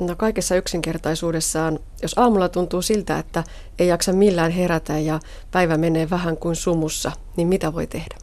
No kaikessa yksinkertaisuudessaan, jos aamulla tuntuu siltä, että ei jaksa millään herätä ja päivä menee vähän kuin sumussa, niin mitä voi tehdä?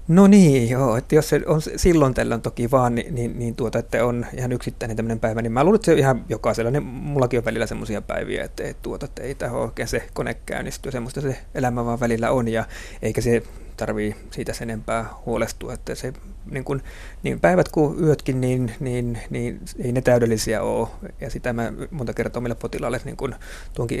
No niin, joo, että jos se on silloin tällöin toki vaan, niin, niin, niin tuota, että on ihan yksittäinen tämmöinen päivä, niin mä luulen, että se on ihan jokaisella, niin mullakin on välillä semmoisia päiviä, että, että, tuota, että ei tämä oikein se kone käynnisty, semmoista se elämä vaan välillä on, ja eikä se tarvii siitä sen enempää huolestua, että se niin, kuin, niin päivät kuin yötkin, niin, niin, niin ei ne täydellisiä ole. Ja sitä mä monta kertaa omille potilaille niin kuin tuonkin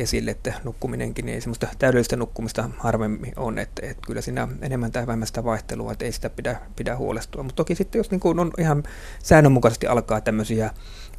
esille, että nukkuminenkin, niin ei semmoista täydellistä nukkumista harvemmin on, että, että kyllä siinä enemmän tai vähemmän sitä vaihtelua, että ei sitä pidä, pidä huolestua. Mutta toki sitten jos niin kuin on ihan säännönmukaisesti alkaa tämmöisiä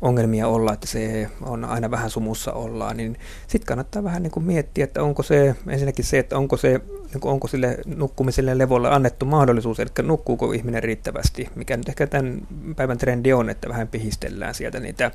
ongelmia olla, että se on aina vähän sumussa ollaan, niin sitten kannattaa vähän niin kuin miettiä, että onko se ensinnäkin se, että onko, se, niin onko sille nukkumiselle levolle annettu mahdollisuus, eli nukkuuko ihminen riittävästi, mikä nyt ehkä tämän päivän trendi on, että vähän pihistellään sieltä niitä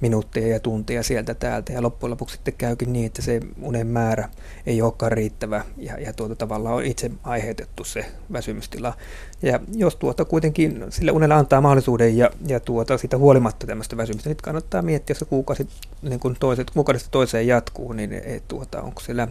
minuutteja ja tunteja sieltä täältä, ja loppujen lopuksi sitten käykin niin, että se unen määrä ei olekaan riittävä, ja, ja tuota tavallaan on itse aiheutettu se väsymystila. Ja jos tuota kuitenkin sille unelle antaa mahdollisuuden ja, ja tuota, siitä huolimatta tämmöistä väsymystä, niin kannattaa miettiä, jos se kuukausi, niin kun toiset, kuukaudesta toiseen jatkuu, niin et, tuota, onko, sillä,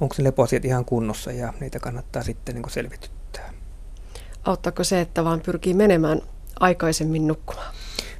onko se lepoasiat ihan kunnossa ja niitä kannattaa sitten niin selvityttää. Auttaako se, että vaan pyrkii menemään aikaisemmin nukkumaan?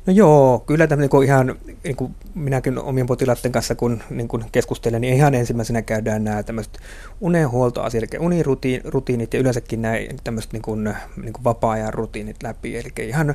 No joo, kyllä tämä niin ihan, niin kuin minäkin omien potilaiden kanssa kun niin kuin keskustelen, niin ihan ensimmäisenä käydään nämä tämmöiset unenhuoltoasiat, eli unirutiinit ja yleensäkin nämä tämmöiset niin kuin, niin kuin vapaa-ajan rutiinit läpi, eli ihan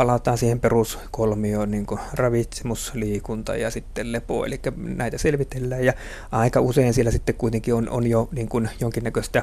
palataan siihen peruskolmioon, niin kuin ravitsemus, liikunta ja sitten lepo, eli näitä selvitellään. Ja aika usein siellä sitten kuitenkin on, on jo niin kuin jonkinnäköistä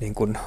niin kuin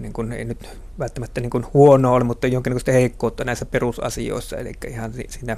niin kuin, ei nyt välttämättä niin kuin huonoa ole, mutta jonkinlaista heikkoutta näissä perusasioissa. Eli ihan siinä,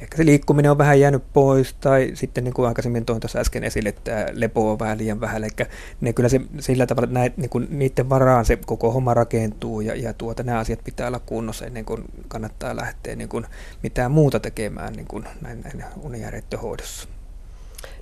ehkä se liikkuminen on vähän jäänyt pois, tai sitten niin kuin aikaisemmin toin tuossa äsken esille, että lepo on vähän liian vähän. Eli ne kyllä se, sillä tavalla, että näit, niin kuin, niiden varaan se koko homma rakentuu, ja, ja tuota, nämä asiat pitää olla kunnossa ennen kuin kannattaa lähteä niin kuin mitään muuta tekemään niin kuin näin, näin unijärjettä hoidossa.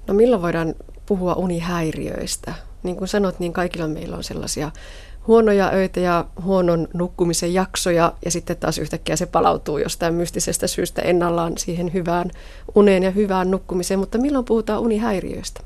No milloin voidaan puhua unihäiriöistä? Niin kuin sanot, niin kaikilla meillä on sellaisia huonoja öitä ja huonon nukkumisen jaksoja ja sitten taas yhtäkkiä se palautuu jostain mystisestä syystä ennallaan siihen hyvään uneen ja hyvään nukkumiseen. Mutta milloin puhutaan unihäiriöistä?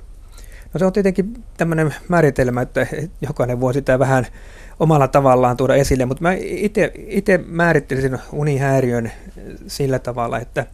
No se on tietenkin tämmöinen määritelmä, että jokainen voi sitä vähän omalla tavallaan tuoda esille, mutta mä itse määrittelisin unihäiriön sillä tavalla, että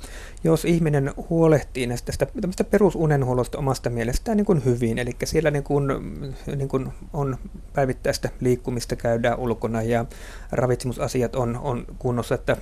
jos ihminen huolehtii näistä tästä perusunenhuollosta omasta mielestään niin kuin hyvin, eli siellä niin kuin, niin kuin on päivittäistä liikkumista, käydään ulkona ja ravitsemusasiat on, on kunnossa, että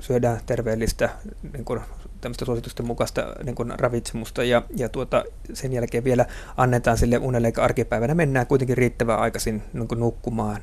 syödään terveellistä niin kuin, tämmöistä suositusten mukaista niin kuin ravitsemusta ja, ja tuota, sen jälkeen vielä annetaan sille unelle, eikä arkipäivänä mennään kuitenkin riittävän aikaisin niin kuin nukkumaan.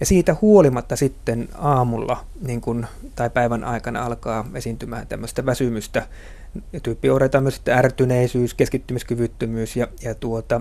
Ja siitä huolimatta sitten aamulla niin kun, tai päivän aikana alkaa esiintymään tämmöistä väsymystä, tyyppioireita myös ärtyneisyys, keskittymiskyvyttömyys ja, ja tuota,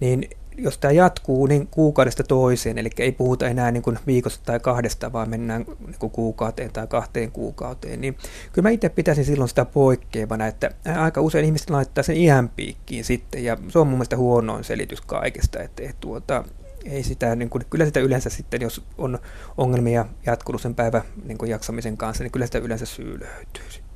niin jos tämä jatkuu niin kuukaudesta toiseen, eli ei puhuta enää niin kuin viikosta tai kahdesta, vaan mennään niin kuin kuukauteen tai kahteen kuukauteen, niin kyllä mä itse pitäisin silloin sitä poikkeavana, että aika usein ihmiset laittaa sen ihan piikkiin sitten, ja se on mun mielestä huonoin selitys kaikesta, että, että tuota, ei sitä, niin kuin, kyllä sitä yleensä sitten, jos on ongelmia jatkunut sen päivän niin kuin jaksamisen kanssa, niin kyllä sitä yleensä syy löytyy.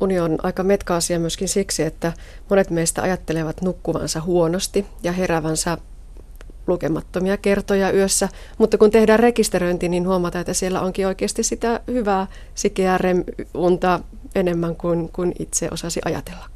Uni on aika metka asia myöskin siksi, että monet meistä ajattelevat nukkuvansa huonosti ja herävänsä lukemattomia kertoja yössä, mutta kun tehdään rekisteröinti, niin huomataan, että siellä onkin oikeasti sitä hyvää sikeää unta enemmän kuin, kuin itse osasi ajatella.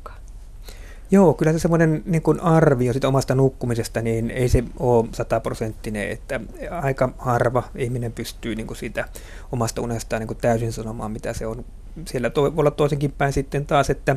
Joo, kyllä se semmoinen niin arvio sit omasta nukkumisesta, niin ei se ole sataprosenttinen, että aika harva ihminen pystyy niin kuin siitä omasta unestaan niin kuin täysin sanomaan, mitä se on. Siellä voi olla toisenkin päin sitten taas, että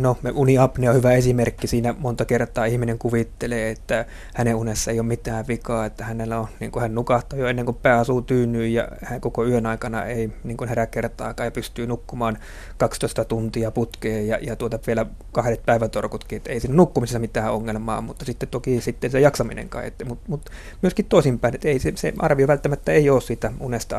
No, uniapnea on hyvä esimerkki. Siinä monta kertaa ihminen kuvittelee, että hänen unessa ei ole mitään vikaa, että hänellä on, niin kuin hän nukahtaa jo ennen kuin pää asuu tyynyyn ja hän koko yön aikana ei niin kuin herää kertaakaan ja pystyy nukkumaan 12 tuntia putkeen ja, ja tuota vielä kahdet päivätorkutkin, että ei siinä nukkumisessa mitään ongelmaa, mutta sitten toki sitten se jaksaminen kai, että, mutta, mutta myöskin toisinpäin, että ei se, se arvio välttämättä ei ole sitä unesta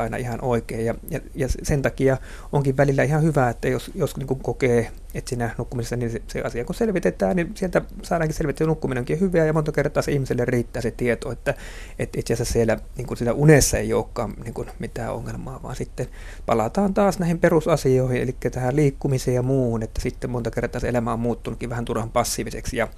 aina ihan oikein ja, ja, ja sen takia onkin välillä ihan hyvä, että jos, jos niin kuin kokee että siinä nukkumisessa niin se, se asia kun selvitetään, niin sieltä saadaankin selvitettyä, nukkuminenkin hyviä ja monta kertaa se ihmiselle riittää se tieto, että, että itse asiassa siellä niin kuin siinä unessa ei olekaan niin kuin mitään ongelmaa, vaan sitten palataan taas näihin perusasioihin, eli tähän liikkumiseen ja muuhun, että sitten monta kertaa se elämä on muuttunutkin vähän turhan passiiviseksi ja,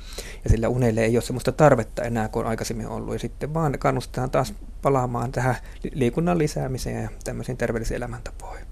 ja sillä unelle ei ole sellaista tarvetta enää kuin aikaisemmin ollut ja sitten vaan kannustetaan taas palaamaan tähän liikunnan lisäämiseen ja tämmöisiin terveellisiin elämäntapoihin.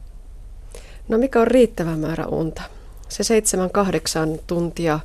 No mikä on riittävä määrä unta? Se seitsemän, kahdeksan tuntia,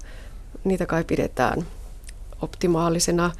niitä kai pidetään optimaalisena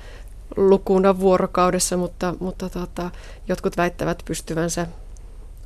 lukuna vuorokaudessa, mutta, mutta tota, jotkut väittävät pystyvänsä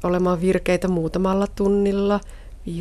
olemaan virkeitä muutamalla tunnilla, 5-6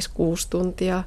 tuntia.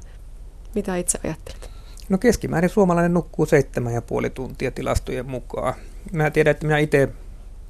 Mitä itse ajattelet? No keskimäärin suomalainen nukkuu seitsemän ja puoli tuntia tilastojen mukaan. Mä tiedän, että minä itse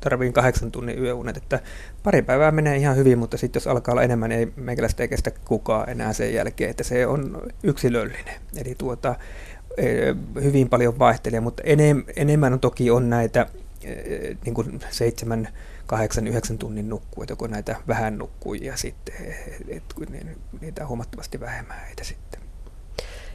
tarviin kahdeksan tunnin yöunet, että pari päivää menee ihan hyvin, mutta sitten jos alkaa olla enemmän, niin ei meikäläistä ei kestä kukaan enää sen jälkeen, että se on yksilöllinen. Eli tuota, e, hyvin paljon vaihtelee, mutta enem, enemmän on toki on näitä e, niin kuin seitsemän, kahdeksan, yhdeksän tunnin nukkuja, joko näitä vähän nukkujia sitten, että niitä on huomattavasti vähemmän heitä sitten.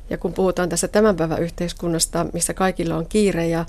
Ja kun puhutaan tässä tämän päivän yhteiskunnasta, missä kaikilla on kiire ja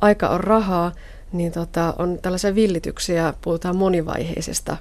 aika on rahaa, niin tota, on tällaisia villityksiä, puhutaan monivaiheisesta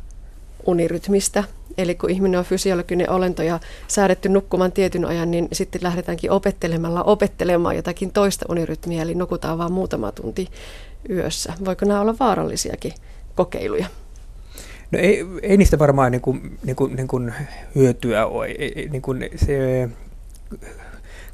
unirytmistä. Eli kun ihminen on fysiologinen olento ja säädetty nukkumaan tietyn ajan, niin sitten lähdetäänkin opettelemalla opettelemaan jotakin toista unirytmiä, eli nukutaan vain muutama tunti yössä. Voiko nämä olla vaarallisiakin kokeiluja? No ei, ei niistä varmaan niin kuin, niin kuin, niin kuin hyötyä ole. Niin kuin se,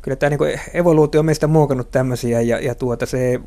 kyllä tämä niin evoluutio on meistä muokannut tämmöisiä ja, ja tuota, se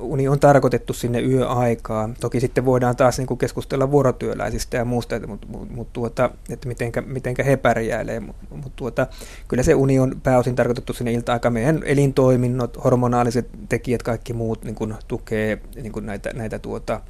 uni on tarkoitettu sinne yöaikaan. Toki sitten voidaan taas niin kuin keskustella vuorotyöläisistä ja muusta, mutta mut, mut, tuota, että mitenkä, mitenkä he pärjäilee, mutta mut, tuota, kyllä se uni on pääosin tarkoitettu sinne ilta-aikaan. Meidän elintoiminnot, hormonaaliset tekijät, kaikki muut niin kuin tukee niin kuin näitä, näitä tuota,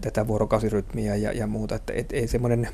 tätä vuorokausirytmiä ja, ja muuta, että et, ei semmoinen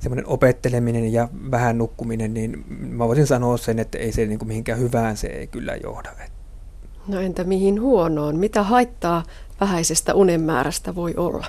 semmoinen opetteleminen ja vähän nukkuminen, niin mä voisin sanoa sen, että ei se niin kuin mihinkään hyvään se ei kyllä johda. No entä mihin huonoon? Mitä haittaa vähäisestä unen määrästä voi olla?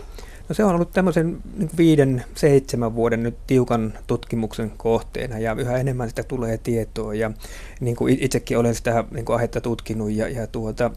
No se on ollut tämmöisen niin viiden, seitsemän vuoden nyt tiukan tutkimuksen kohteena ja yhä enemmän sitä tulee tietoa ja niin kuin itsekin olen sitä niin kuin aihetta tutkinut ja, ja tuota,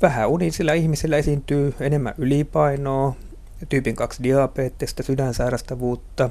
e, vähän unisilla ihmisillä esiintyy enemmän ylipainoa, tyypin 2 diabetesta, sydänsairastavuutta,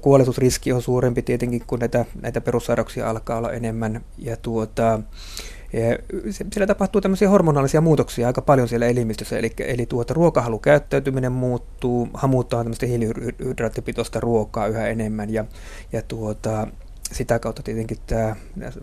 kuoletusriski on suurempi tietenkin, kun näitä, näitä perussairauksia alkaa olla enemmän. Ja tuota, siellä tapahtuu tämmöisiä hormonaalisia muutoksia aika paljon siellä elimistössä, eli, eli tuota, ruokahalukäyttäytyminen muuttuu, hamutaan tämmöistä hiilihydraattipitoista ruokaa yhä enemmän, ja, ja tuota, sitä kautta tietenkin tämä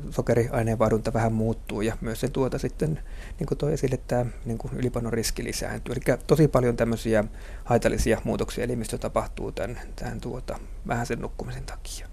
sokeriaineenvaihdunta vähän muuttuu, ja myös se tuota sitten, niin kuin toi esille, tämä niin kuin ylipainon riski lisääntyy. Eli tosi paljon tämmöisiä haitallisia muutoksia elimistö tapahtuu tämän, tämän tuota, vähäisen nukkumisen takia.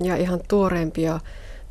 Ja ihan tuoreempia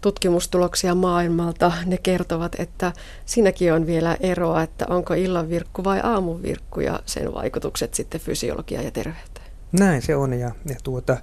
tutkimustuloksia maailmalta, ne kertovat, että siinäkin on vielä eroa, että onko illanvirkku vai aamuvirkku ja sen vaikutukset sitten fysiologiaan ja terveyteen. Näin se on ja, ja tuota,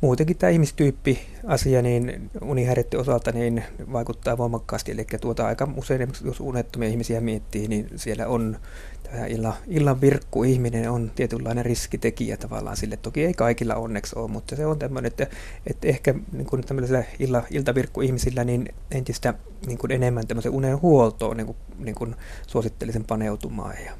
muutenkin tämä ihmistyyppi asia niin unihäiriöiden osalta niin vaikuttaa voimakkaasti. Eli tuota aika usein, jos unettomia ihmisiä miettii, niin siellä on tämä illan, illan virkku ihminen on tietynlainen riskitekijä tavallaan sille. Toki ei kaikilla onneksi ole, mutta se on tämmöinen, että, että ehkä niin kuin tämmöisellä illa, iltavirkku ihmisillä niin entistä niin kuin enemmän tämmöisen unen huoltoon niin kuin, niin kuin suosittelisin paneutumaan ja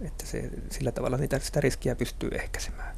että se, sillä tavalla niitä, sitä riskiä pystyy ehkäisemään.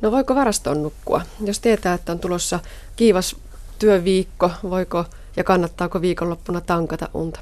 No voiko varastoon nukkua? Jos tietää, että on tulossa kiivas työviikko, voiko ja kannattaako viikonloppuna tankata unta?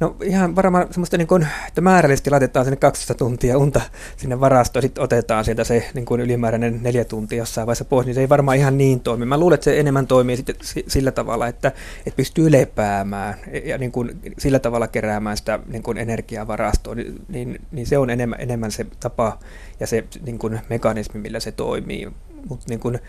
No ihan varmaan semmoista, niin kuin, että määrällisesti laitetaan sinne 12 tuntia unta sinne varastoon, sitten otetaan sieltä se niin kuin ylimääräinen neljä tuntia jossain vaiheessa pois, niin se ei varmaan ihan niin toimi. Mä luulen, että se enemmän toimii sitten sillä tavalla, että, että pystyy lepäämään ja niin kuin sillä tavalla keräämään sitä niin kuin energiaa varastoon, niin, niin, niin se on enemmän, enemmän se tapa ja se niin kuin mekanismi, millä se toimii. Mutta niin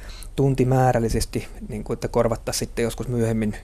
tuntimäärällisesti, niin kuin, että korvattaisiin sitten joskus myöhemmin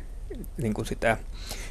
niin kuin sitä,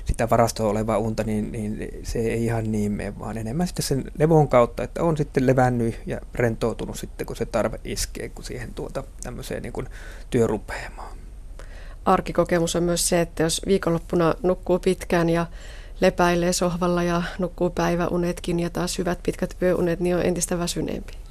sitä varastoa olevaa unta, niin, niin se ei ihan niin mene, vaan enemmän sitten sen levon kautta, että on sitten levännyt ja rentoutunut sitten, kun se tarve iskee, kun siihen tuota tämmöiseen niin kuin työrupeamaan. Arkikokemus on myös se, että jos viikonloppuna nukkuu pitkään ja lepäilee sohvalla ja nukkuu päiväunetkin ja taas hyvät pitkät yöunet, niin on entistä väsyneempi.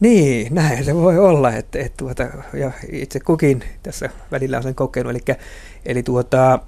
Niin, näin se voi olla, että, että tuota, ja itse kukin tässä välillä on sen kokenut, eli, eli tuota,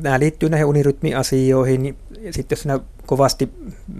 nämä liittyy näihin unirytmiasioihin, sitten jos sinä kovasti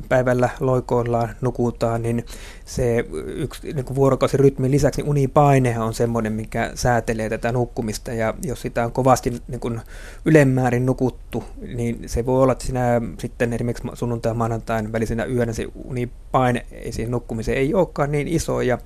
päivällä loikoillaan, nukutaan, niin se yksi niin kuin vuorokausirytmin lisäksi niin unipaine on semmoinen, mikä säätelee tätä nukkumista, ja jos sitä on kovasti niin kuin ylemmäärin nukuttu, niin se voi olla, että sinä sitten esimerkiksi sunnuntai maanantain välisenä yönä se unipaine ei siihen nukkumiseen ei olekaan niin iso, ja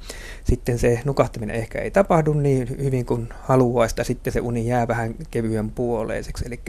sitten se nukahtaminen ehkä ei tapahdu niin hyvin kuin haluaisi, ja sitten se uni jää vähän kevyen puoleiseksi. Eli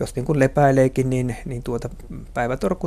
jos niin kuin lepäileekin, niin, niin tuota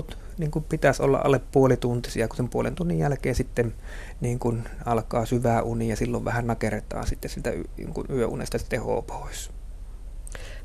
päivätorkut niin kuin pitäisi olla alle puolituntisia, kun sen puolen tunnin jälkeen sitten niin kuin alkaa syvää uni ja silloin vähän nakerretaan sitten sitä niin kuin yöunesta tehoa pois.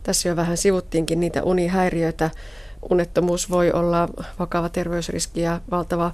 Tässä jo vähän sivuttiinkin niitä unihäiriöitä. Unettomuus voi olla vakava terveysriski ja valtava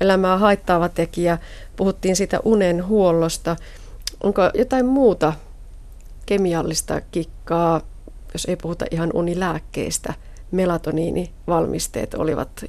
elämää haittaava tekijä. Puhuttiin siitä unen huollosta. Onko jotain muuta kemiallista kikkaa, jos ei puhuta ihan unilääkkeistä – melatoniinivalmisteet olivat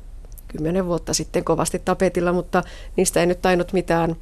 kymmenen vuotta sitten kovasti tapetilla, mutta niistä ei nyt tainnut mitään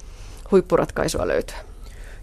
huippuratkaisua löytyä.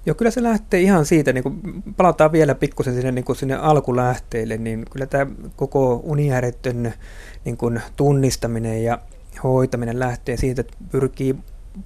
Joo, kyllä se lähtee ihan siitä, niin kun palataan vielä pikkusen sinne, niin sinne alkulähteille, niin kyllä tämä koko unihäiriöiden niin kun tunnistaminen ja hoitaminen lähtee siitä, että pyrkii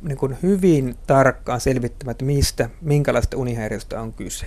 niin kun hyvin tarkkaan selvittämään, että mistä, minkälaista unihäiriöstä on kyse.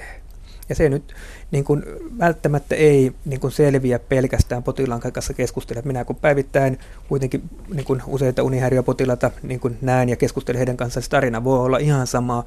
Ja se nyt niin kuin välttämättä ei niin kuin selviä pelkästään potilaan kanssa keskustella. Minä kun päivittäin kuitenkin niin kuin useita unihäiriöpotilaita niin kuin näen ja keskustelen heidän kanssaan, se tarina voi olla ihan sama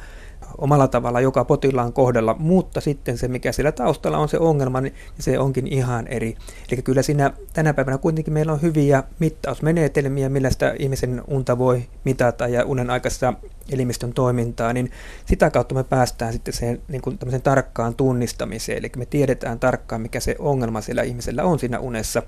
omalla tavalla joka potilaan kohdalla, mutta sitten se, mikä siellä taustalla on se ongelma, niin se onkin ihan eri. Eli kyllä siinä tänä päivänä kuitenkin meillä on hyviä mittausmenetelmiä, millä sitä ihmisen unta voi mitata ja unen aikaisessa elimistön toimintaa, niin sitä kautta me päästään sitten sen niin kuin tarkkaan tunnistamiseen, eli me tiedetään tarkkaan, mikä se ongelma siellä ihmisellä on siinä unessa,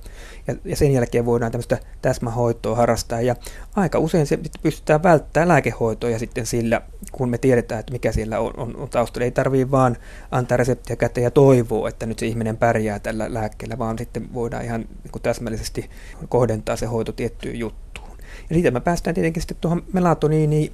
ja, ja sen jälkeen voidaan tämmöistä täsmähoitoa harrastaa, ja aika usein se pystytään välttämään lääkehoitoja sitten sillä, kun me tiedetään, että mikä siellä on, on, on taustalla. Ei tarvitse vaan antaa reseptiä käteen ja toivoa, että nyt se ihminen pärjää tällä lääkkeellä, vaan sitten voidaan ihan niin täsmällisesti kohdentaa se hoito tiettyyn juttuun. Ja siitä me päästään tietenkin sitten tuohon melatoniiniin.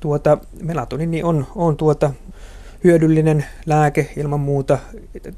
Tuota, melatoniini on, on tuota hyödyllinen lääke ilman muuta,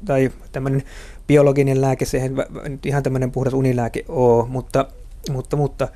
tai tämmöinen biologinen lääke, se ei nyt ihan tämmöinen puhdas unilääke ole, mutta, mutta, mutta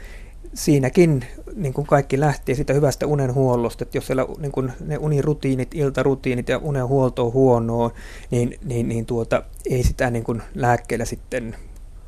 siinäkin niin kuin kaikki lähtee sitä hyvästä unenhuollosta, että jos siellä niin kuin ne unirutiinit, iltarutiinit ja unenhuolto on huonoa, niin, niin, niin tuota, ei sitä niin kuin lääkkeellä sitten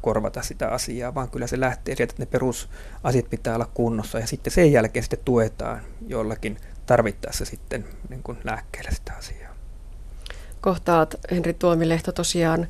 korvata sitä asiaa, vaan kyllä se lähtee sieltä, että ne perusasiat pitää olla kunnossa ja sitten sen jälkeen sitten tuetaan jollakin tarvittaessa sitten niin kuin lääkkeellä sitä asiaa. Kohtaat Henri Tuomilehto tosiaan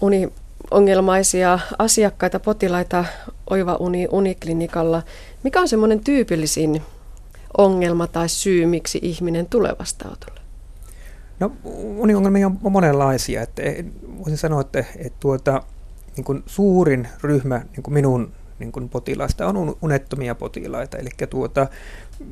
uni ongelmaisia asiakkaita, potilaita Oiva Uni Uniklinikalla. Mikä on semmoinen tyypillisin ongelma tai syy, miksi ihminen tulee vastaanotolle? No uniongelmia on monenlaisia. Että voisin sanoa, että, että tuota, niin kuin suurin ryhmä niin kuin minun niin kuin potilaista on unettomia potilaita. Eli tuota,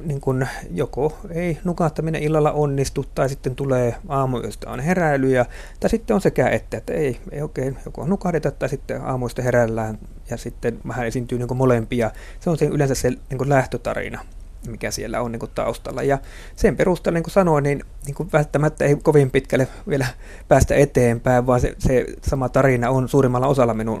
niin kuin joko ei nukahtaminen illalla onnistu, tai sitten tulee aamuyöstä on heräilyjä, tai sitten on sekä että, että ei, ei oikein joko nukahdeta, tai sitten aamuista heräillään, ja sitten vähän esiintyy niin kuin molempia. Se on se yleensä se niin kuin lähtötarina mikä siellä on niin kuin taustalla. Ja sen perusteella, niin kuin sanoin, niin, niin kuin välttämättä ei kovin pitkälle vielä päästä eteenpäin, vaan se, se sama tarina on suurimmalla osalla minun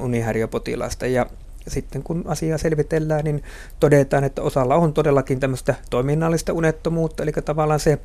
unihäiriöpotilaista. Ja sitten kun asiaa selvitellään, niin todetaan, että osalla on todellakin tämmöistä toiminnallista unettomuutta, eli tavallaan se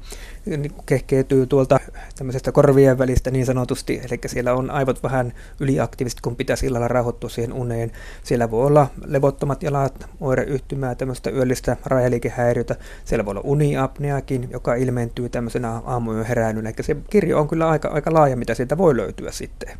niin kehkeytyy tuolta tämmöisestä korvien välistä niin sanotusti, eli siellä on aivot vähän yliaktiiviset, kun pitäisi illalla rauhoittua siihen uneen. Siellä voi olla levottomat jalat, oireyhtymää, tämmöistä yöllistä rajaliikehäiriötä. Siellä voi olla uniapneakin, joka ilmentyy tämmöisenä aamuyön heräilynä. Eli se kirjo on kyllä aika, aika laaja, mitä sieltä voi löytyä sitten.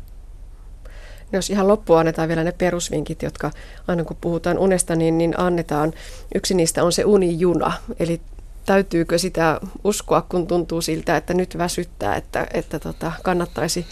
Jos ihan loppuun annetaan vielä ne perusvinkit, jotka aina kun puhutaan unesta, niin, niin annetaan. Yksi niistä on se unijuna, eli täytyykö sitä uskoa, kun tuntuu siltä, että nyt väsyttää, että, että tota, kannattaisi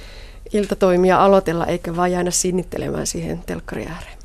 iltatoimia aloitella, eikä vaan jäädä sinnittelemään siihen telkkari ääreen.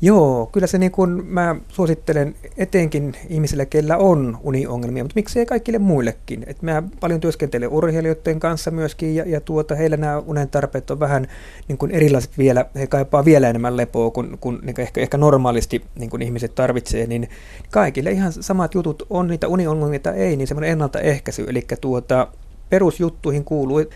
Joo, kyllä se niin kuin mä suosittelen etenkin ihmisille, kellä on uniongelmia, mutta miksei kaikille muillekin. Et mä paljon työskentelen urheilijoiden kanssa myöskin ja, ja tuota, heillä nämä unen tarpeet on vähän niin kuin erilaiset vielä, he kaipaa vielä enemmän lepoa kuin, kuin niin kuin ehkä, ehkä normaalisti niin kuin ihmiset tarvitsee, niin kaikille ihan samat jutut on, niitä uniongelmia ei, niin semmoinen ennaltaehkäisy, eli tuota, perusjuttuihin kuuluu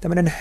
tämmöinen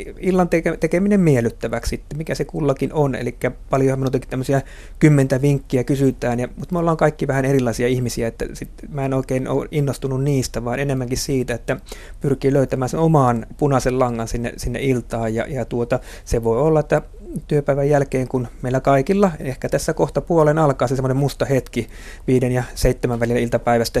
illan tekeminen miellyttäväksi, mikä se kullakin on. Eli paljon minultakin tämmöisiä kymmentä vinkkiä kysytään, ja, mutta me ollaan kaikki vähän erilaisia ihmisiä, että sit mä en oikein ole innostunut niistä, vaan enemmänkin siitä, että pyrkii löytämään sen omaan punaisen langan sinne, sinne iltaan, ja, ja tuota, se voi olla, että työpäivän jälkeen, kun meillä kaikilla, ehkä tässä kohta puolen alkaa se semmoinen musta hetki viiden ja seitsemän välillä iltapäivästä,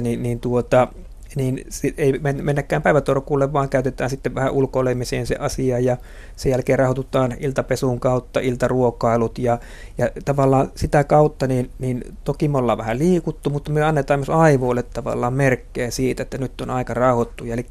niin, niin tuota, niin ei mennäkään päivätorkulle, vaan käytetään sitten vähän ulkoilemiseen se asia ja sen jälkeen rahoitutaan iltapesun kautta iltaruokailut ja, ja tavallaan sitä kautta niin, niin toki me ollaan vähän liikuttu, mutta me annetaan myös aivoille tavallaan merkkejä siitä, että nyt on aika rauhoittu. Eli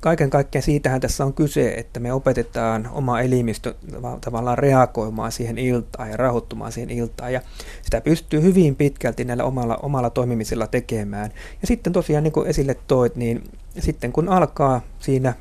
kaiken kaikkiaan siitähän tässä on kyse, että me opetetaan oma elimistö tavallaan reagoimaan siihen iltaan ja rauhoittumaan siihen iltaan. Ja sitä pystyy hyvin pitkälti näillä omalla, omalla toimimisella tekemään. Ja sitten tosiaan niin kuin esille toit, niin sitten kun alkaa siinä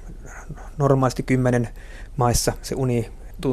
normaalisti kymmenen maissa se uni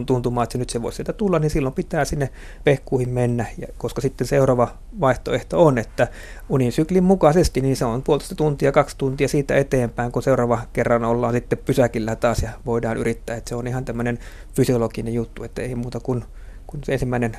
tuntumaan, että nyt se voisi sieltä tulla, niin silloin pitää sinne pehkuihin mennä, ja koska sitten seuraava vaihtoehto on, että unin syklin mukaisesti, niin se on puolitoista tuntia, kaksi tuntia siitä eteenpäin, kun seuraava kerran ollaan sitten pysäkillä taas ja voidaan yrittää, että se on ihan tämmöinen fysiologinen juttu, että ei muuta kuin, kun se ensimmäinen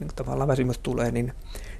niin tavallaan väsymys tulee, niin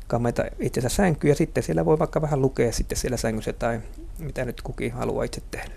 kameta itsensä sänkyyn ja sitten siellä voi vaikka vähän lukea sitten siellä sängyssä tai mitä nyt kukin haluaa itse tehdä.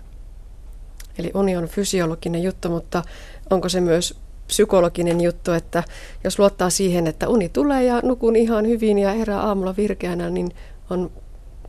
Eli uni on fysiologinen juttu, mutta onko se myös psykologinen juttu, että jos luottaa siihen, että uni tulee ja nukun ihan hyvin ja herää aamulla virkeänä, niin on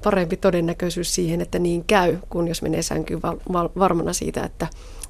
parempi todennäköisyys siihen, että niin käy, kun jos menee sänkyyn varmana siitä, että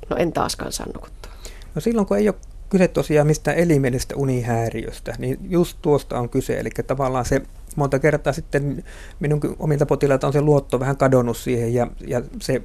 no en taaskaan saa nukuttua. No silloin kun ei ole kyse tosiaan mistään elimellisestä unihäiriöstä, niin just tuosta on kyse, eli tavallaan se monta kertaa sitten minun omilta potilailta on se luotto vähän kadonnut siihen ja, ja se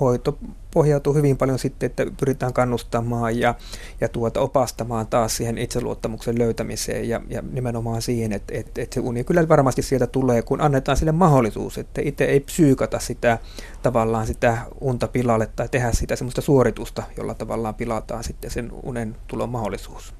hoito pohjautuu hyvin paljon sitten, että pyritään kannustamaan ja, ja tuota, opastamaan taas siihen itseluottamuksen löytämiseen ja, ja nimenomaan siihen, että, että, että se uni kyllä varmasti sieltä tulee, kun annetaan sille mahdollisuus, että itse ei psyykata sitä tavallaan sitä unta pilalle tai tehdä sitä semmoista suoritusta, jolla tavallaan pilataan sitten sen unen tulon mahdollisuus.